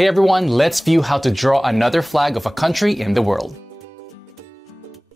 Hey everyone, let's view how to draw another flag of a country in the world.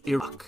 Iraq